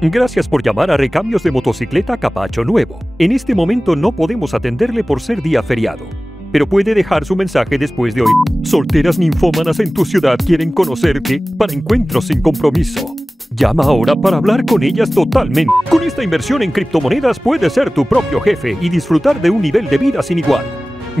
Gracias por llamar a Recambios de Motocicleta Capacho Nuevo. En este momento no podemos atenderle por ser día feriado, pero puede dejar su mensaje después de hoy. Solteras ninfómanas en tu ciudad quieren conocerte para encuentros sin compromiso. Llama ahora para hablar con ellas totalmente. Con esta inversión en criptomonedas puedes ser tu propio jefe y disfrutar de un nivel de vida sin igual.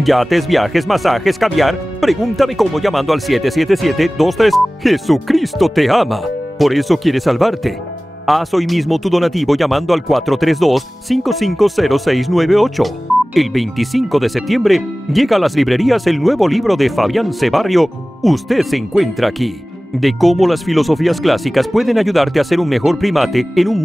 Yates, viajes, masajes, caviar. Pregúntame cómo llamando al 777-23. Jesucristo te ama. Por eso quiere salvarte. Haz hoy mismo tu donativo llamando al 432-550698. El 25 de septiembre llega a las librerías el nuevo libro de Fabián Cebarrio, Usted se encuentra aquí, de cómo las filosofías clásicas pueden ayudarte a ser un mejor primate en un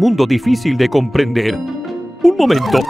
mundo difícil de comprender. Un momento.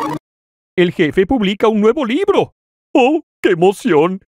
El jefe publica un nuevo libro. ¡Oh, qué emoción!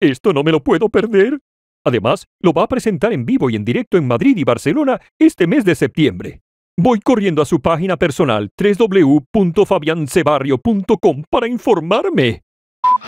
Esto no me lo puedo perder. Además, lo va a presentar en vivo y en directo en Madrid y Barcelona este mes de septiembre. Voy corriendo a su página personal www.fabiancebarrio.com para informarme.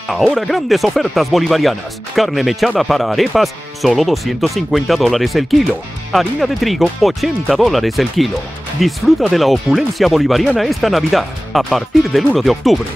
Ahora grandes ofertas bolivarianas. Carne mechada para arepas, solo 250 dólares el kilo. Harina de trigo, 80 dólares el kilo. Disfruta de la opulencia bolivariana esta Navidad, a partir del 1 de octubre.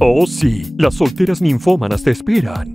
Oh sí, las solteras ninfómanas te esperan.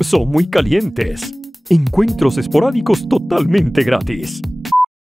Son muy calientes. Encuentros esporádicos totalmente gratis.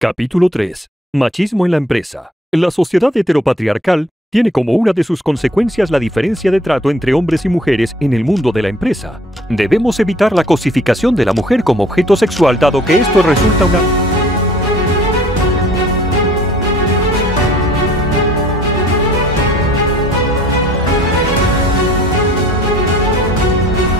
Capítulo 3. Machismo en la empresa. La sociedad heteropatriarcal tiene como una de sus consecuencias la diferencia de trato entre hombres y mujeres en el mundo de la empresa. Debemos evitar la cosificación de la mujer como objeto sexual dado que esto resulta una...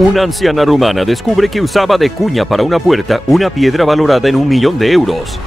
Una anciana rumana descubre que usaba de cuña para una puerta una piedra valorada en un millón de euros.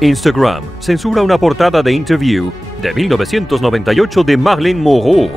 Instagram censura una portada de Interview de 1998 de Marlene Moreau.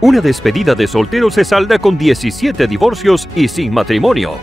Una despedida de soltero se salda con 17 divorcios y sin matrimonio.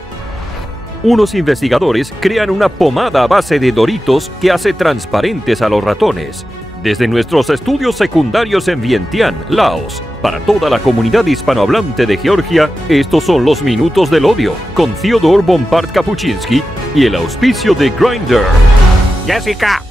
Unos investigadores crean una pomada a base de doritos que hace transparentes a los ratones. Desde nuestros estudios secundarios en Vientiane, Laos, para toda la comunidad hispanohablante de Georgia, estos son los Minutos del Odio, con Theodor Bompard Kapuczynski y el auspicio de Grindr. Jessica,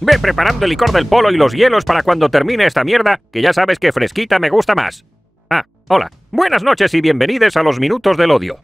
ve preparando el licor del polo y los hielos para cuando termine esta mierda, que ya sabes que fresquita me gusta más. Ah, hola. Buenas noches y bienvenidos a los Minutos del Odio.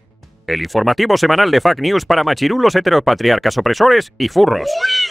El informativo semanal de Fact News para machirulos heteropatriarcas opresores y furros.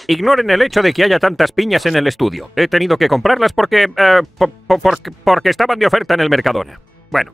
Ignoren el hecho de que haya tantas piñas en el estudio. He tenido que comprarlas porque... eh, po- po- porque, porque estaban de oferta en el Mercadona. Bueno,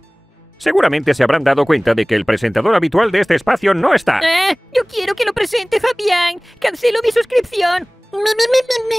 seguramente se habrán dado cuenta de que el presentador habitual de este espacio no está. Ah, yo quiero que lo presente Fabián. Cancelo mi suscripción.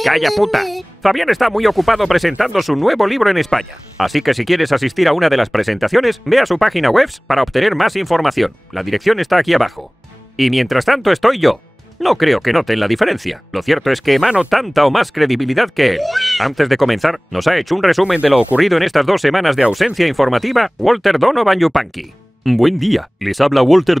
¡Calla puta! Fabián está muy ocupado presentando su nuevo libro en España. Así que si quieres asistir a una de las presentaciones, ve a su página web para obtener más información. La dirección está aquí abajo. Y mientras tanto estoy yo. No creo que noten la diferencia. Lo cierto es que emano tanta o más credibilidad que él. Antes de comenzar, nos ha hecho un resumen de lo ocurrido en estas dos semanas de ausencia informativa Walter Donovan Yupanqui. Buen día, les habla Walter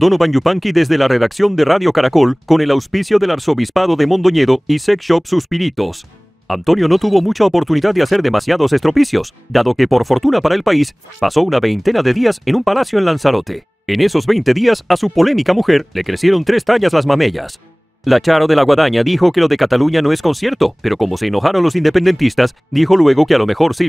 Donovan Yupanqui desde la redacción de Radio Caracol con el auspicio del Arzobispado de Mondoñedo y Sex Shop Suspiritos. Antonio no tuvo mucha oportunidad de hacer demasiados estropicios, dado que por fortuna para el país pasó una veintena de días en un palacio en Lanzarote. En esos 20 días a su polémica mujer le crecieron tres tallas las mamellas. La Charo de la Guadaña dijo que lo de Cataluña no es concierto, pero como se enojaron los independentistas, dijo luego que a lo mejor sí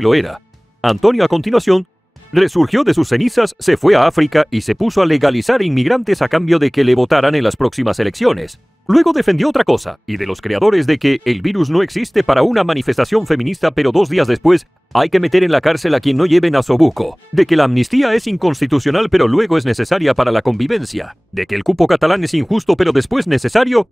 lo era. Antonio a continuación Resurgió de sus cenizas, se fue a África y se puso a legalizar inmigrantes a cambio de que le votaran en las próximas elecciones. Luego defendió otra cosa, y de los creadores de que el virus no existe para una manifestación feminista, pero dos días después hay que meter en la cárcel a quien no lleven a Sobuco. De que la amnistía es inconstitucional, pero luego es necesaria para la convivencia. De que el cupo catalán es injusto, pero después necesario.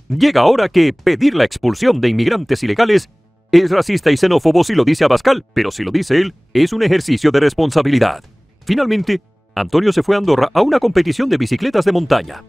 Llega ahora que pedir la expulsión de inmigrantes ilegales es racista y xenófobo si lo dice Abascal, pero si lo dice él, es un ejercicio de responsabilidad. Finalmente, Antonio se fue a Andorra a una competición de bicicletas de montaña.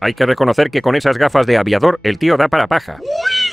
Hay que reconocer que con esas gafas de aviador el tío da para paja.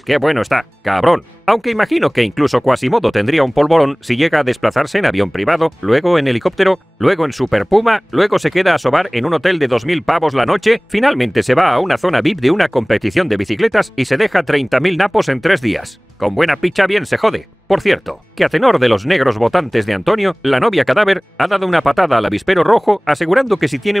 Qué bueno está, cabrón. Aunque imagino que incluso Quasimodo tendría un polvorón si llega a desplazarse en avión privado, luego en helicóptero, luego en Super Puma, luego se queda a sobar en un hotel de 2.000 pavos la noche, finalmente se va a una zona VIP de una competición de bicicletas y se deja 30.000 napos en tres días. Con buena picha bien se jode. Por cierto, que a tenor de los negros votantes de Antonio, la novia cadáver ha dado una patada al avispero rojo asegurando que si tiene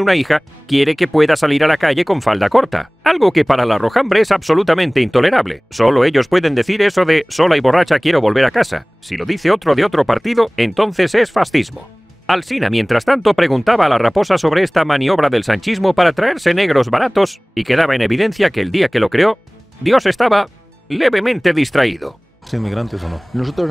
una hija, quiere que pueda salir a la calle con falda corta. Algo que para la rojambre es absolutamente intolerable. Solo ellos pueden decir eso de sola y borracha quiero volver a casa. Si lo dice otro de otro partido, entonces es fascismo. Alsina, mientras tanto, preguntaba a la raposa sobre esta maniobra del sanchismo para traerse negros baratos y quedaba en evidencia que el día que lo creó, Dios estaba levemente distraído. ¿Inmigrantes o no? Nosotros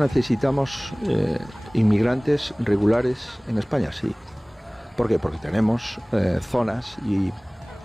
necesitamos eh, inmigrantes regulares en España, sí. ¿Por qué? Porque tenemos eh, zonas y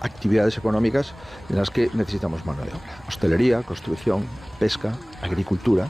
actividades económicas en las que necesitamos mano de obra. Hostelería, construcción, pesca, agricultura.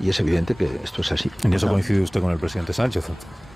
Y es evidente que esto es así. ¿En eso coincide usted con el presidente Sánchez?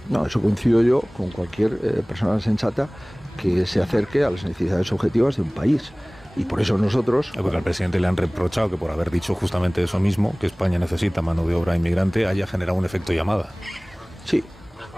No, eso coincido yo con cualquier eh, persona sensata que se acerque a las necesidades objetivas de un país. Y por eso nosotros... Porque al presidente le han reprochado que por haber dicho justamente eso mismo, que España necesita mano de obra inmigrante, haya generado un efecto llamada. Sí,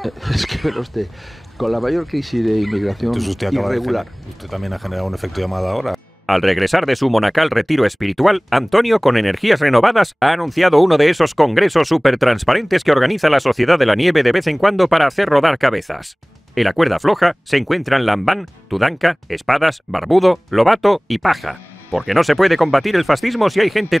es que pero usted, con la mayor crisis de inmigración usted irregular... usted también ha generado un efecto llamada ahora. Al regresar de su monacal retiro espiritual, Antonio, con energías renovadas, ha anunciado uno de esos congresos súper transparentes que organiza la Sociedad de la Nieve de vez en cuando para hacer rodar cabezas. En la cuerda floja se encuentran lambán, tudanca, espadas, barbudo, lobato y paja. Porque no se puede combatir el fascismo si hay gente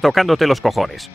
tocándote los cojones.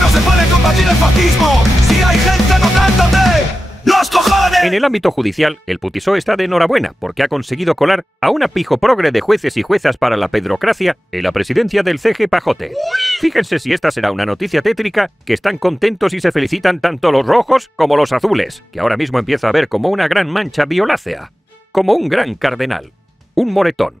¡No se puede combatir el fascismo si hay gente tocándote! ¡Los cojones! En el ámbito judicial, el Putisó está de enhorabuena porque ha conseguido colar a una pijo progre de jueces y juezas para la pedrocracia en la presidencia del CG Pajote. Fíjense si esta será una noticia tétrica que están contentos y se felicitan tanto los rojos como los azules, que ahora mismo empieza a ver como una gran mancha violácea, como un gran cardenal, un moretón.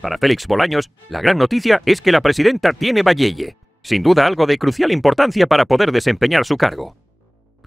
Para Félix Bolaños, la gran noticia es que la presidenta tiene valleye, sin duda algo de crucial importancia para poder desempeñar su cargo.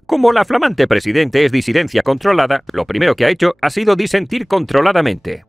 Como la flamante presidente es disidencia controlada, lo primero que ha hecho ha sido disentir controladamente.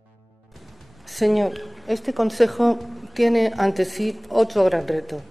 Señor, este Consejo tiene ante sí otro gran reto,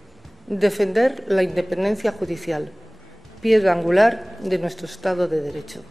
defender la independencia judicial, piedra angular de nuestro Estado de Derecho.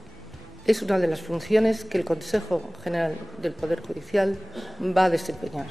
Es una de las funciones que el Consejo General del Poder Judicial va a desempeñar.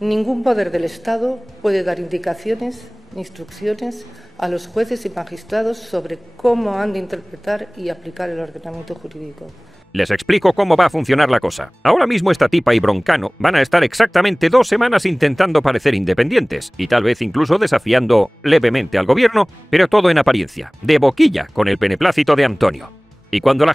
Ningún poder del Estado puede dar indicaciones, instrucciones a los jueces y magistrados sobre cómo han de interpretar y aplicar el ordenamiento jurídico. Les explico cómo va a funcionar la cosa. Ahora mismo esta tipa y Broncano van a estar exactamente dos semanas intentando parecer independientes y tal vez incluso desafiando levemente al gobierno, pero todo en apariencia, de boquilla con el beneplácito de Antonio. Y cuando la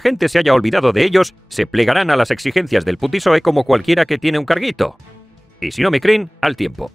gente se haya olvidado de ellos, se plegarán a las exigencias del putisoe como cualquiera que tiene un carguito. Y si no me creen, al tiempo.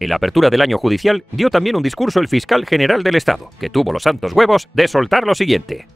En la apertura del año judicial dio también un discurso el fiscal general del Estado, que tuvo los santos huevos de soltar lo siguiente.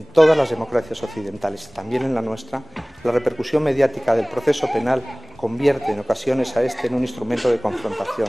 En todas las democracias occidentales, también en la nuestra, la repercusión mediática del proceso penal convierte en ocasiones a este en un instrumento de confrontación,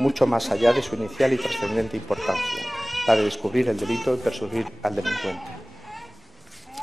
mucho más allá de su inicial y trascendente importancia, la de descubrir el delito y perseguir al delincuente.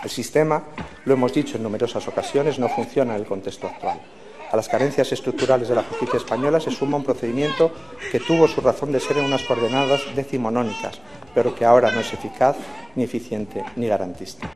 El sistema, lo hemos dicho en numerosas ocasiones, no funciona en el contexto actual. A las carencias estructurales de la justicia española se suma un procedimiento que tuvo su razón de ser en unas coordenadas decimonónicas, pero que ahora no es eficaz, ni eficiente, ni garantista.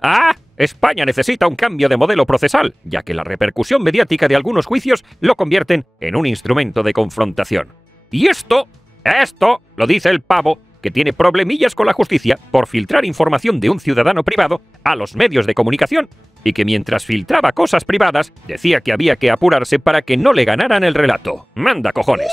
¡Ah! España necesita un cambio de modelo procesal, ya que la repercusión mediática de algunos juicios lo convierten en un instrumento de confrontación. Y esto, esto, lo dice el pavo, que tiene problemillas con la justicia por filtrar información de un ciudadano privado a los medios de comunicación y que mientras filtraba cosas privadas decía que había que apurarse para que no le ganaran el relato. ¡Manda cojones!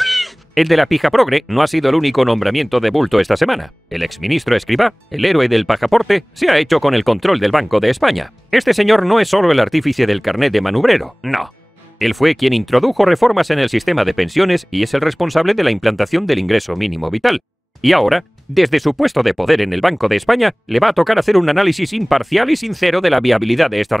El de la pija progre no ha sido el único nombramiento de bulto esta semana. El exministro Escribá, el héroe del pajaporte, se ha hecho con el control del Banco de España. Este señor no es solo el artífice del carnet de manubrero, no. Él fue quien introdujo reformas en el sistema de pensiones y es el responsable de la implantación del ingreso mínimo vital. Y ahora desde su puesto de poder en el Banco de España, le va a tocar hacer un análisis imparcial y sincero de la viabilidad de estas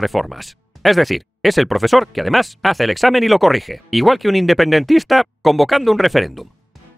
reformas. Es decir, es el profesor que además hace el examen y lo corrige, igual que un independentista convocando un referéndum.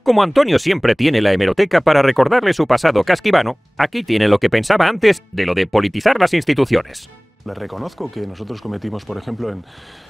Como Antonio siempre tiene la hemeroteca para recordarle su pasado casquivano, aquí tiene lo que pensaba antes de lo de politizar las instituciones. Le reconozco que nosotros cometimos, por ejemplo, en,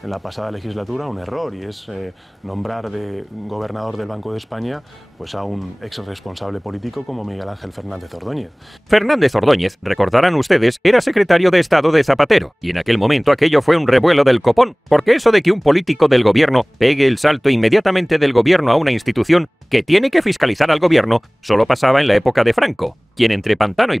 la pasada legislatura un error y es eh, nombrar de gobernador del Banco de España pues, a un ex responsable político como Miguel Ángel Fernández Ordóñez. Fernández Ordóñez, recordarán ustedes, era secretario de Estado de Zapatero y en aquel momento aquello fue un revuelo del copón, porque eso de que un político del gobierno pegue el salto inmediatamente del gobierno a una institución que tiene que fiscalizar al gobierno solo pasaba en la época de Franco quien entre pantano y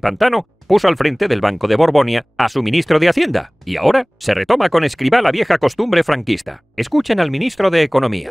pantano puso al frente del Banco de Borbonia a su ministro de Hacienda, y ahora se retoma con Escribá la vieja costumbre franquista. Escuchen al ministro de Economía.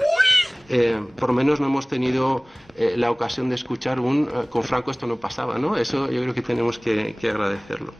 Eh, por lo menos no hemos tenido eh, la ocasión de escuchar un eh, con Franco esto no pasaba, ¿no? Eso yo creo que tenemos que, que agradecerlo.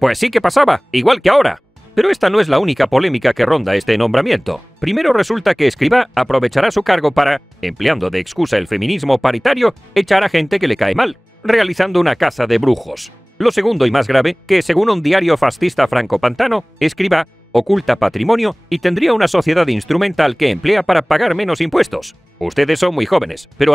Pues sí que pasaba, igual que ahora. Pero esta no es la única polémica que ronda este nombramiento. Primero resulta que Escribá aprovechará su cargo para, empleando de excusa el feminismo paritario, echar a gente que le cae mal, realizando una caza de brujos. Lo segundo y más grave, que según un diario fascista franco-pantano, Escribá oculta patrimonio y tendría una sociedad instrumental que emplea para pagar menos impuestos. Ustedes son muy jóvenes, pero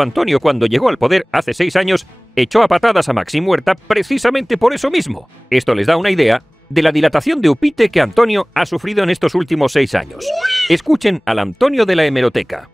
Antonio cuando llegó al poder hace seis años echó a patadas a Maxim Huerta precisamente por eso mismo. Esto les da una idea de la dilatación de upite que Antonio ha sufrido en estos últimos seis años. Escuchen al Antonio de la hemeroteca.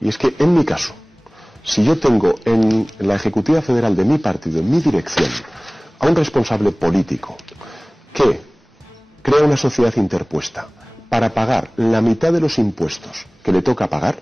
Y es que en mi caso, si yo tengo en la Ejecutiva Federal de mi partido, en mi dirección, a un responsable político que crea una sociedad interpuesta para pagar la mitad de los impuestos que le toca pagar,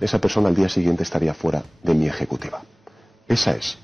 esa persona al día siguiente estaría fuera de mi ejecutiva. Ese es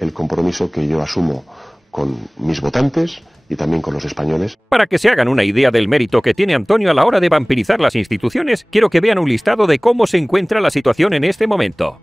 el compromiso que yo asumo con mis votantes y también con los españoles. Para que se hagan una idea del mérito que tiene Antonio a la hora de vampirizar las instituciones, quiero que vean un listado de cómo se encuentra la situación en este momento.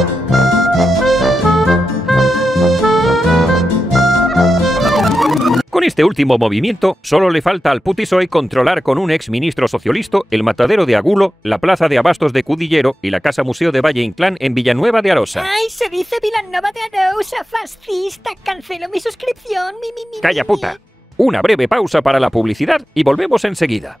Con este último movimiento, solo le falta al Putisoy controlar con un ex ministro socialista el matadero de Agulo, la plaza de Abastos de Cudillero y la Casa Museo de Valle Inclán en Villanueva de Arosa. ¡Ay, se dice Villanueva de Arosa, fascista! ¡Cancelo mi suscripción! Mi, mi, mi, ¡Calla puta! Una breve pausa para la publicidad y volvemos enseguida.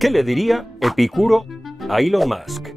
¿Qué le diría Epicuro a Elon Musk?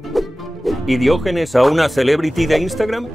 ¿Y Diógenes a una celebrity de Instagram?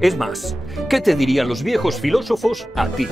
Es más, ¿qué te dirían los viejos filósofos a ti?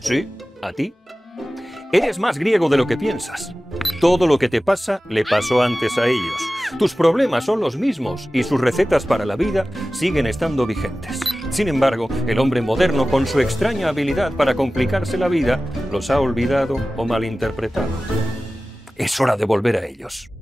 ¿Sí? ¿A ti? Eres más griego de lo que piensas. Todo lo que te pasa le pasó antes a ellos. Tus problemas son los mismos y sus recetas para la vida siguen estando vigentes. Sin embargo, el hombre moderno, con su extraña habilidad para complicarse la vida, los ha olvidado o malinterpretado. Es hora de volver a ellos.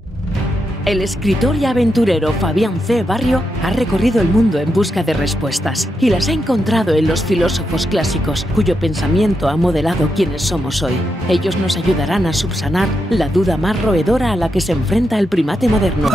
El escritor y aventurero Fabián C. Barrio ha recorrido el mundo en busca de respuestas y las ha encontrado en los filósofos clásicos, cuyo pensamiento ha modelado quienes somos hoy. Ellos nos ayudarán a subsanar la duda más roedora a la que se enfrenta el primate moderno.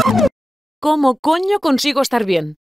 ¿Cómo coño consigo estar bien?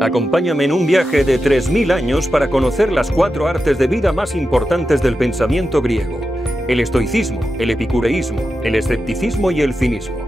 Acompáñame en un viaje de 3.000 años para conocer las cuatro artes de vida más importantes del pensamiento griego. El estoicismo, el epicureísmo, el escepticismo y el cinismo.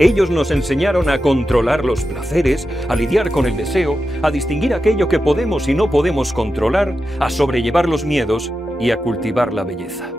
Ellos nos enseñaron a controlar los placeres, a lidiar con el deseo, a distinguir aquello que podemos y no podemos controlar, a sobrellevar los miedos y a cultivar la belleza.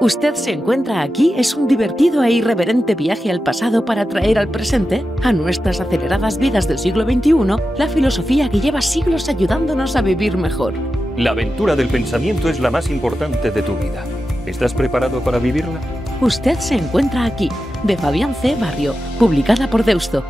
Usted se encuentra aquí es un divertido e irreverente viaje al pasado para traer al presente, a nuestras aceleradas vidas del siglo XXI, la filosofía que lleva siglos ayudándonos a vivir mejor. La aventura del pensamiento es la más importante de tu vida. ¿Estás preparado para vivirla? Usted se encuentra aquí, de Fabián C. Barrio, publicada por Deusto.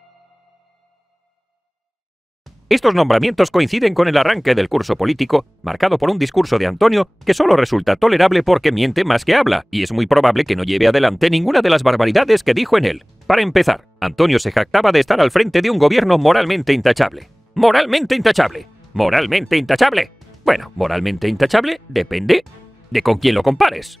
Estos nombramientos coinciden con el arranque del curso político, marcado por un discurso de Antonio que solo resulta tolerable porque miente más que habla, y es muy probable que no lleve adelante ninguna de las barbaridades que dijo en él. Para empezar, Antonio se jactaba de estar al frente de un gobierno moralmente intachable. ¡Moralmente intachable! ¿Moralmente intachable? Bueno, moralmente intachable depende de con quién lo compares.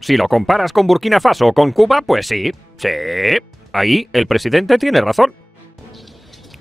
Si lo comparas con Burkina Faso o con Cuba, pues sí, sí. Ahí el presidente tiene razón.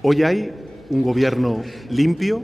Hoy hay un gobierno limpio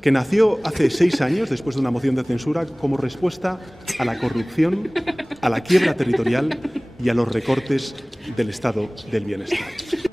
que nació hace seis años, después de una moción de censura, como respuesta a la corrupción, a la quiebra territorial y a los recortes del estado del bienestar.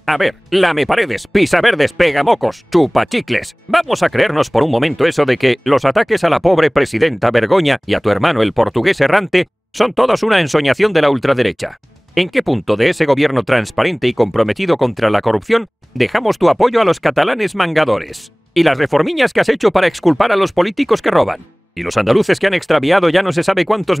A ver, lame paredes, pisa verdes, pega mocos, chupa chicles. Vamos a creernos por un momento eso de que los ataques a la pobre presidenta Vergoña y a tu hermano el portugués errante son todos una ensoñación de la ultraderecha. ¿En qué punto de ese gobierno transparente y comprometido contra la corrupción dejamos tu apoyo a los catalanes mangadores? ¿Y las reformiñas que has hecho para exculpar a los políticos que roban? ¿Y los andaluces que han extraviado ya no se sabe cuántos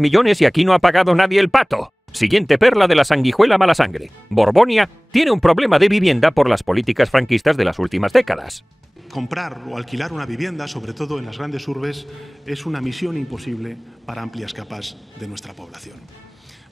millones y aquí no ha pagado nadie el pato? Siguiente perla de la sanguijuela mala sangre. Borbonia tiene un problema de vivienda por las políticas franquistas de las últimas décadas. Comprar o alquilar una vivienda, sobre todo en las grandes urbes, es una misión imposible para amplias capas de nuestra población.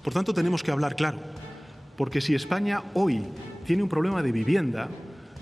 Por tanto, tenemos que hablar claro. Porque si España hoy tiene un problema de vivienda,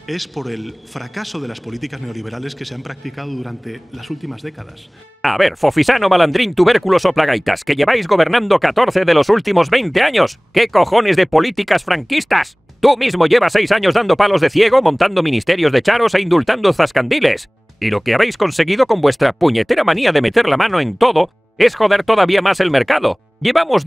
es por el fracaso de las políticas neoliberales que se han practicado durante las últimas décadas. A ver, Fofisano, Malandrín, Tubérculos o Plagaitas, que lleváis gobernando 14 de los últimos 20 años. ¿Qué cojones de políticas franquistas? Tú mismo llevas seis años dando palos de ciego, montando ministerios de charos e indultando zascandiles. Y lo que habéis conseguido con vuestra puñetera manía de meter la mano en todo es joder todavía más el mercado. Llevamos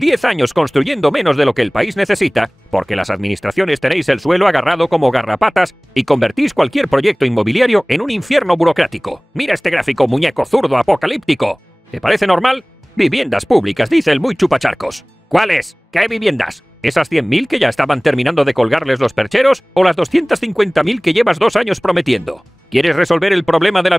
10 años construyendo menos de lo que el país necesita, porque las administraciones tenéis el suelo agarrado como garrapatas y convertís cualquier proyecto inmobiliario en un infierno burocrático. Mira este gráfico, muñeco zurdo apocalíptico. ¿Te parece normal? Viviendas públicas, dice el muy chupacharcos. ¿Cuáles? ¿Qué viviendas? ¿Esas 100.000 que ya estaban terminando de colgarles los percheros o las 250.000 que llevas dos años prometiendo? ¿Quieres resolver el problema de la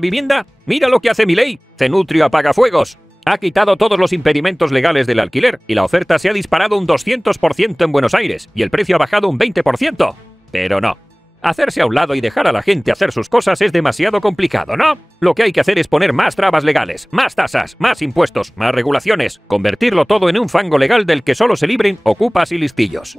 vivienda? Mira lo que hace mi ley. Cenutrio apaga fuegos ha quitado todos los impedimentos legales del alquiler y la oferta se ha disparado un 200% en Buenos Aires y el precio ha bajado un 20%. Pero no. Hacerse a un lado y dejar a la gente hacer sus cosas es demasiado complicado, ¿no? Lo que hay que hacer es poner más trabas legales, más tasas, más impuestos, más regulaciones, convertirlo todo en un fango legal del que solo se libren ocupas y listillos.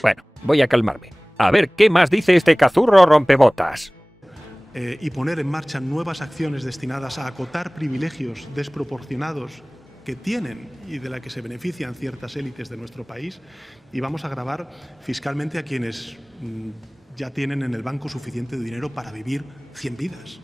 Bueno, voy a calmarme. A ver qué más dice este cazurro rompebotas. Eh, y poner en marcha nuevas acciones destinadas a acotar privilegios desproporcionados que tienen y de la que se benefician ciertas élites de nuestro país y vamos a grabar fiscalmente a quienes mm, ya tienen en el banco suficiente dinero para vivir 100 vidas.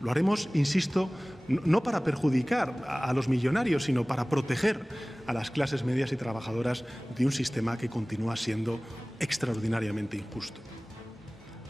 Lo haremos, insisto, no para perjudicar a los millonarios, sino para proteger a las clases medias y trabajadoras de un sistema que continúa siendo extraordinariamente injusto.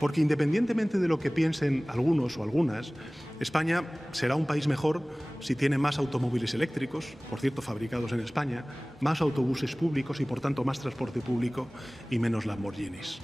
Porque independientemente de lo que piensen algunos o algunas, España será un país mejor si tiene más automóviles eléctricos, por cierto, fabricados en España, más autobuses públicos y, por tanto, más transporte público y menos Lamborghinis.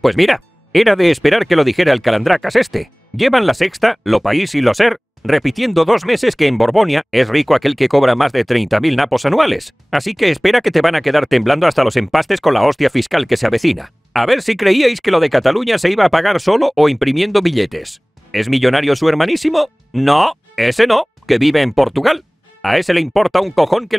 Pues mira, era de esperar que lo dijera el calandracas este. Llevan la sexta, lo país y lo ser, repitiendo dos meses que en Borbonia es rico aquel que cobra más de 30.000 napos anuales. Así que espera que te van a quedar temblando hasta los empastes con la hostia fiscal que se avecina. A ver si creíais que lo de Cataluña se iba a pagar solo o imprimiendo billetes. ¿Es millonario su hermanísimo? No, ese no, que vive en Portugal. A ese le importa un cojón que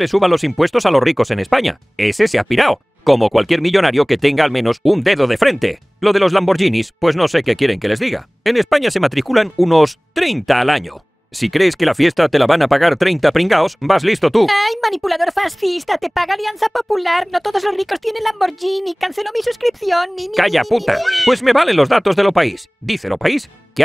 le suban los impuestos a los ricos en España. Ese se ha pirado, como cualquier millonario que tenga al menos un dedo de frente. Lo de los Lamborghinis, pues no sé qué quieren que les diga. En España se matriculan unos 30 al año. Si crees que la fiesta te la van a pagar 30 pringaos, vas listo tú. ¡Ay, manipulador fascista! Te paga Alianza Popular. No todos los ricos tienen Lamborghini. Canceló mi suscripción. Calla, puta. Pues me valen los datos de lo país. Dice lo país que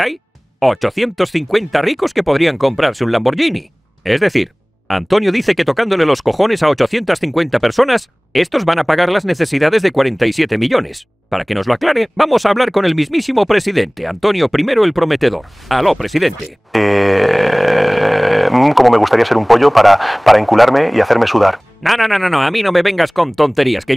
hay 850 ricos que podrían comprarse un Lamborghini. Es decir, Antonio dice que tocándole los cojones a 850 personas, estos van a pagar las necesidades de 47 millones. Para que nos lo aclare, vamos a hablar con el mismísimo presidente, Antonio I el Prometedor. Aló, presidente. Eh, mm, como me gustaría ser un pollo para, para encularme y hacerme sudar. No, no, no, no, no, a mí no me vengas con tonterías, que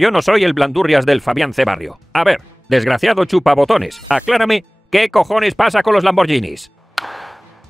yo no soy el blandurrias del Fabián Cebarrio. A ver, desgraciado chupabotones, aclárame, ¿qué cojones pasa con los Lamborghinis?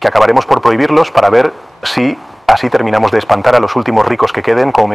Que acabaremos por prohibirlos para ver si Así terminamos de espantar a los últimos ricos que queden con...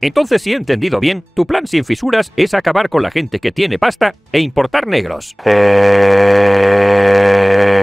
Entonces, si he entendido bien, tu plan sin fisuras es acabar con la gente que tiene pasta e importar negros. Eh...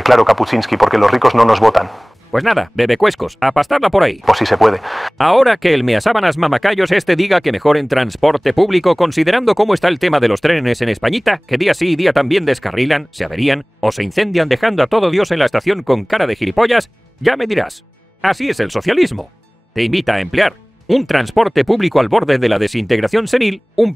Claro, Kapuczynski, porque los ricos no nos votan. Pues nada, bebe cuescos, a pastarla por ahí. Pues si se puede. Ahora que el measábanas mamacayos este diga que mejor en transporte público, considerando cómo está el tema de los trenes en Españita, que día sí y día también descarrilan, se averían o se incendian dejando a todo Dios en la estación con cara de gilipollas, ya me dirás. Así es el socialismo. Te invita a emplear un transporte público al borde de la desintegración senil, un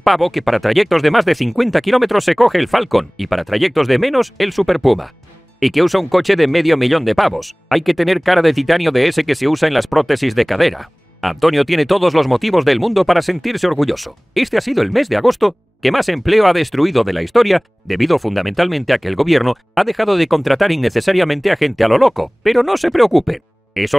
pavo que para trayectos de más de 50 kilómetros se coge el Falcon y para trayectos de menos el Super Puma. Y que usa un coche de medio millón de pavos. Hay que tener cara de titanio de ese que se usa en las prótesis de cadera. Antonio tiene todos los motivos del mundo para sentirse orgulloso. Este ha sido el mes de agosto que más empleo ha destruido de la historia, debido fundamentalmente a que el gobierno ha dejado de contratar innecesariamente a gente a lo loco. Pero no se preocupen, eso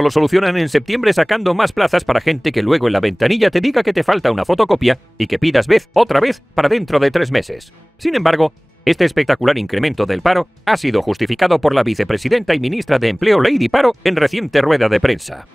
lo solucionan en septiembre sacando más plazas para gente que luego en la ventanilla te diga que te falta una fotocopia y que pidas vez otra vez para dentro de tres meses. Sin embargo, este espectacular incremento del paro ha sido justificado por la vicepresidenta y ministra de Empleo Lady Paro en reciente rueda de prensa.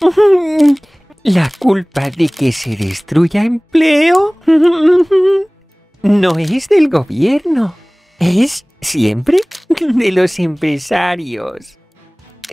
¿La culpa de que se destruya empleo? No es del gobierno, es siempre de los empresarios.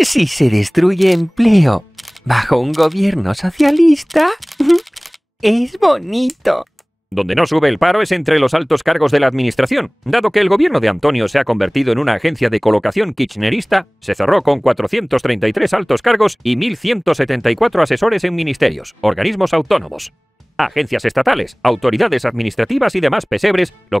Si se destruye empleo bajo un gobierno socialista, es bonito. Donde no sube el paro es entre los altos cargos de la administración. Dado que el gobierno de Antonio se ha convertido en una agencia de colocación kirchnerista, se cerró con 433 altos cargos y 1.174 asesores en ministerios, organismos autónomos, agencias estatales, autoridades administrativas y demás pesebres, lo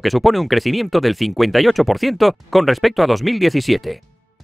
que supone un crecimiento del 58% con respecto a 2017.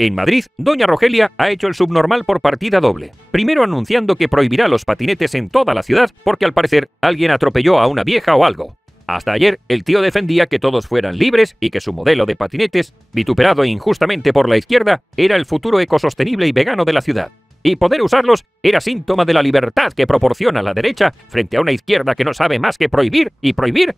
En Madrid, doña Rogelia ha hecho el subnormal por partida doble. Primero anunciando que prohibirá los patinetes en toda la ciudad porque al parecer alguien atropelló a una vieja o algo. Hasta ayer, el tío defendía que todos fueran libres y que su modelo de patinetes, vituperado injustamente por la izquierda, era el futuro ecosostenible y vegano de la ciudad. Y poder usarlos era síntoma de la libertad que proporciona la derecha frente a una izquierda que no sabe más que prohibir y prohibir,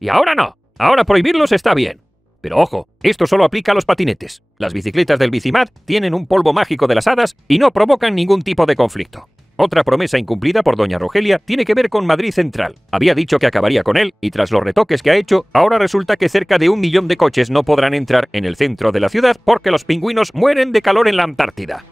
y ahora no. Ahora prohibirlos está bien. Pero ojo, esto solo aplica a los patinetes. Las bicicletas del Bicimat tienen un polvo mágico de las hadas y no provocan ningún tipo de conflicto. Otra promesa incumplida por doña Rogelia tiene que ver con Madrid Central. Había dicho que acabaría con él y tras los retoques que ha hecho, ahora resulta que cerca de un millón de coches no podrán entrar en el centro de la ciudad porque los pingüinos mueren de calor en la Antártida.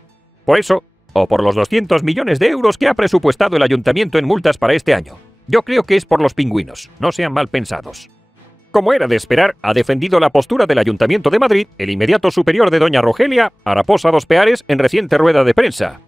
Por eso, o por los 200 millones de euros que ha presupuestado el ayuntamiento en multas para este año. Yo creo que es por los pingüinos, no sean mal pensados. Como era de esperar, ha defendido la postura del Ayuntamiento de Madrid, el inmediato superior de doña Rogelia, Araposa Dos Peares, en reciente rueda de prensa.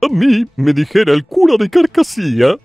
A mí me dijera el cura de Carcasía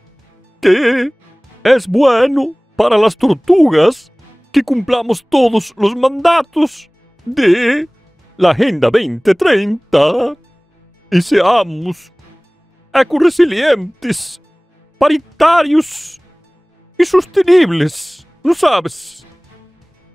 que es bueno para las tortugas que cumplamos todos los mandatos de la Agenda 2030 y seamos ecoresilientes, paritarios y sostenibles. ¿No sabes?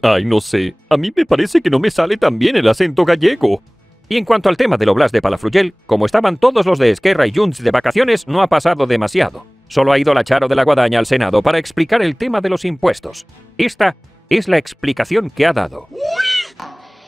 Ay, no sé. A mí me parece que no me sale tan bien el acento gallego. Y en cuanto al tema del Oblast de Palafrugell, como estaban todos los de Esquerra y Junts de vacaciones, no ha pasado demasiado. Solo ha ido la Charo de la Guadaña al Senado para explicar el tema de los impuestos. Esta es la explicación que ha dado.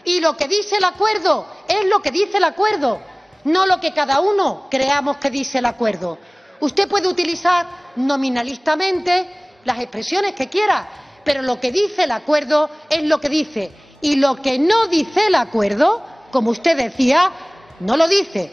Y lo que dice el acuerdo es lo que dice el acuerdo, no lo que cada uno creamos que dice el acuerdo. Usted puede utilizar nominalistamente las expresiones que quiera, pero lo que dice el acuerdo es lo que dice. Y lo que no dice el acuerdo, como usted decía, no lo dice.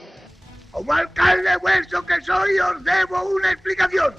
Como alcalde vuestro que soy, os debo una explicación.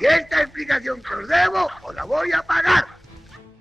Y esta explicación que os debo, os la voy a pagar.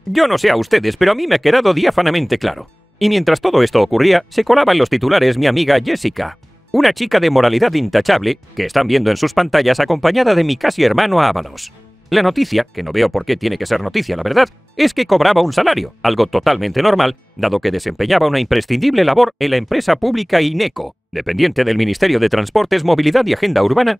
Yo no sé a ustedes, pero a mí me ha quedado diáfanamente claro. Y mientras todo esto ocurría, se colaba en los titulares mi amiga Jessica, una chica de moralidad intachable que están viendo en sus pantallas acompañada de mi casi hermano Ábalos. La noticia, que no veo por qué tiene que ser noticia, la verdad, es que cobraba un salario, algo totalmente normal, dado que desempeñaba una imprescindible labor en la empresa pública INECO, dependiente del Ministerio de Transportes, Movilidad y Agenda Urbana,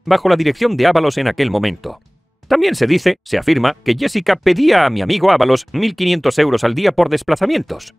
bajo la dirección de Ábalos en aquel momento. También se dice, se afirma, que Jessica pedía a mi amigo Ábalos 1.500 euros al día por desplazamientos.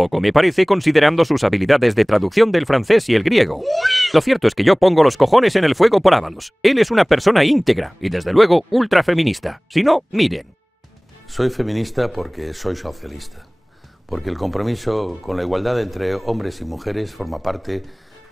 Poco me parece considerando sus habilidades de traducción del francés y el griego. Lo cierto es que yo pongo los cojones en el fuego por Ábalos. Él es una persona íntegra y desde luego ultra feminista. Si no, miren. Soy feminista porque soy socialista. Porque el compromiso con la igualdad entre hombres y mujeres forma parte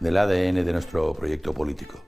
del ADN de nuestro proyecto político.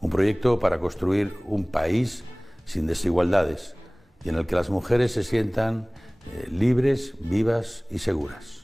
Un proyecto para construir un país sin desigualdades y en el que las mujeres se sientan eh, libres, vivas y seguras.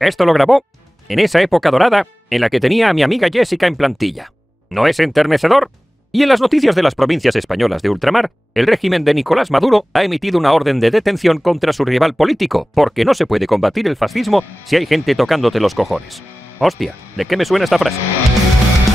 Esto lo grabó en esa época dorada en la que tenía a mi amiga Jessica en plantilla. ¿No es enternecedor? Y en las noticias de las provincias españolas de ultramar, el régimen de Nicolás Maduro ha emitido una orden de detención contra su rival político, porque no se puede combatir el fascismo si hay gente tocándote los cojones. Hostia, ¿de qué me suena esta frase?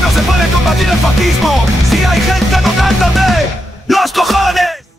No se puede combatir el fascismo si hay gente tocándote los cojones.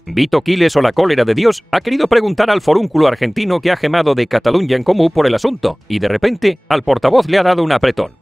Vito Quiles o la cólera de Dios ha querido preguntar al forúnculo argentino que ha gemado de Cataluña en común por el asunto, y de repente al portavoz le ha dado un apretón.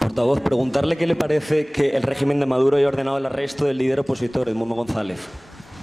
Portavoz, preguntarle qué le parece que el régimen de Maduro haya ordenado el arresto del líder opositor, Edmundo González.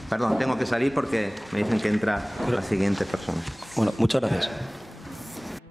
Perdón, tengo que salir porque me dicen que entra la siguiente persona. Bueno, muchas gracias.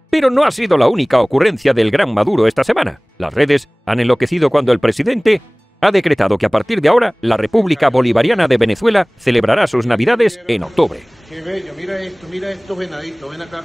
Pero no ha sido la única ocurrencia del gran Maduro esta semana. Las redes han enloquecido cuando el presidente ha decretado que a partir de ahora la República Bolivariana de Venezuela celebrará sus Navidades en octubre. Qué bello, mira esto, mira estos venaditos, ven acá.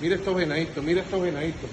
Mira estos venaditos, mira estos venaditos.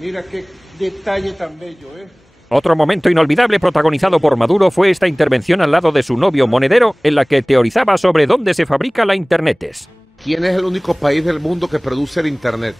Mira qué detalle tan bello, ¿eh? Otro momento inolvidable protagonizado por Maduro fue esta intervención al lado de su novio Monedero en la que teorizaba sobre dónde se fabrica la Internetes. ¿Quién es el único país del mundo que produce el Internet?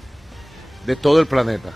De todo el planeta.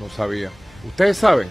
No sabía. ¿Ustedes saben?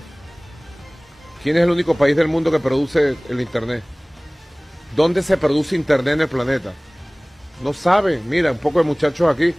¿Quién es el único país del mundo que produce el Internet? dónde se produce internet en el planeta. No saben, mira, un poco de muchachos aquí,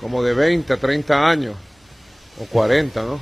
como de 20, 30 años, o 40, ¿no?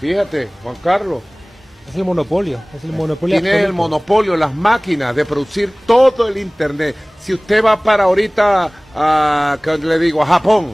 Fíjate, Juan Carlos. Es el monopolio, es el monopolio. Tiene el monopolio, las máquinas de producir todo el internet. Si usted va para ahorita a, ¿qué le digo? A Japón,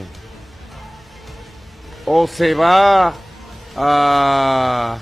o se va a,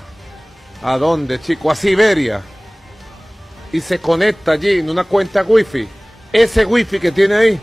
¿a dónde, chico? A Siberia, y se conecta allí en una cuenta wifi, ese wifi que tiene ahí,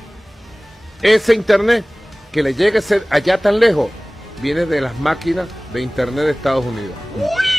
ese internet, que le llegue allá tan lejos, viene de las máquinas de internet de Estados Unidos.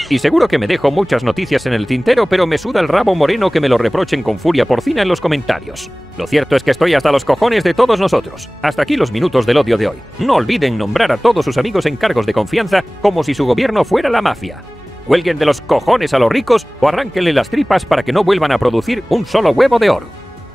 Y seguro que me dejo muchas noticias en el tintero, pero me suda el rabo moreno que me lo reprochen con furia porcina en los comentarios. Lo cierto es que estoy hasta los cojones de todos nosotros. Hasta aquí los minutos del odio de hoy. No olviden nombrar a todos sus amigos en cargos de confianza como si su gobierno fuera la mafia. Cuelguen de los cojones a los ricos o arránquenle las tripas para que no vuelvan a producir un solo huevo de oro.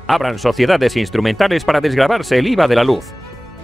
Abran sociedades instrumentales para desgravarse el IVA de la luz.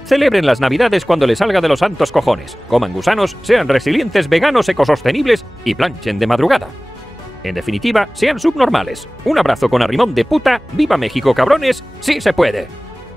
Celebren las navidades cuando les salga de los santos cojones. Coman gusanos, sean resilientes, veganos, ecosostenibles y planchen de madrugada. En definitiva, sean subnormales. Un abrazo con arrimón de puta. ¡Viva México, cabrones! ¡Sí se puede!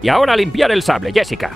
Y ahora limpiar el sable, Jessica.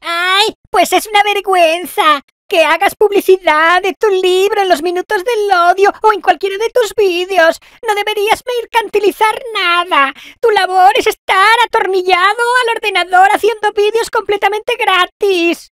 ¡Ay! Pues es una vergüenza que hagas publicidad de tu libro en los minutos del odio o en cualquiera de tus vídeos. No deberías mercantilizar nada. Tu labor es estar atornillado al ordenador haciendo vídeos completamente gratis.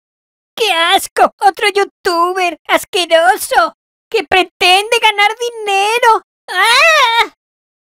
¡Qué asco! Otro youtuber asqueroso que pretende ganar dinero. ¡Ah!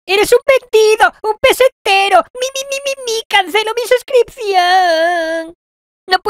Eres un vendido, un pesetero. Mi, mi, mi, mi, mi, cancelo mi suscripción.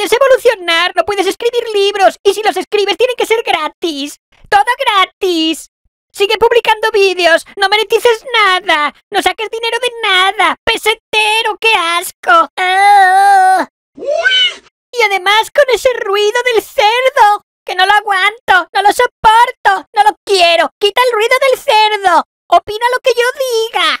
Puedes evolucionar, no puedes escribir libros, y si los escribes tienen que ser gratis. Todo gratis. Sigue publicando vídeos, no monetices nada, no saques dinero de nada. Pesetero, qué asco. Ah. Y además con ese ruido del cerdo, que no lo aguanto, no lo soporto, no lo quiero. Quita el ruido del cerdo. Opina lo que yo diga.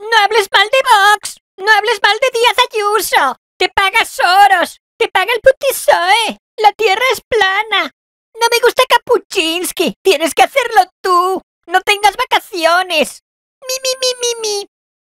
No hables mal de Vox, no hables mal de Díaz Ayuso. Te paga Soros, ¡Que paga el putisoe. ¡La tierra es plana! ¡No me gusta Kapuchinsky! ¡Tienes que hacerlo tú! ¡No tengas vacaciones! ¡Mi, mi, mi, mi, mi!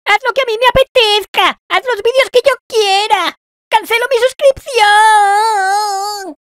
¡Haz lo que a mí me apetezca! ¡Haz los vídeos que yo quiera! ¡Cancelo mi suscripción!